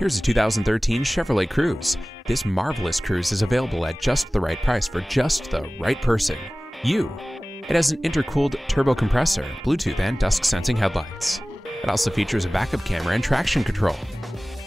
Here's a 2013 Chevrolet Cruze. This marvelous Cruze is available at just the right price for just the right person. You. It has an intercooled turbo compressor, Bluetooth, and dusk sensing headlights. It also features a backup camera and traction control.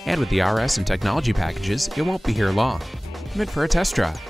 And with the RS and technology packages, it won't be here long. Come in for a test drive.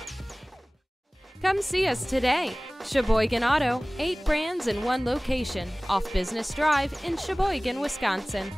Come see us today. Sheboygan Auto, eight brands in one location, off Business Drive in Sheboygan, Wisconsin.